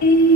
Thank you.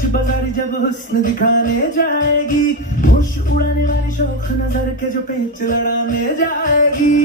बीच बाजारी जब हुस्न दिखाने जाएगी। होश उड़ाने वाली शौक नज़र के जो पेच लड़ाने जाएगी।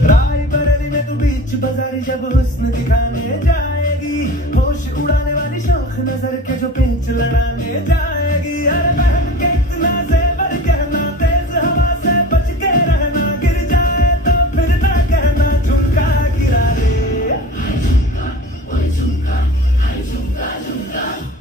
राय बरेली में तू बीच बाजारी जब हुस्न दिखाने जाएगी। होश उड़ाने वाली शौक नज़र के जो पेच लड़ाने जाएगी। अरे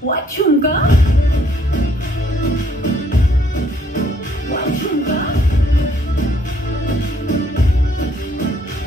What chunga? What chunga?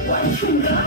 What chunga?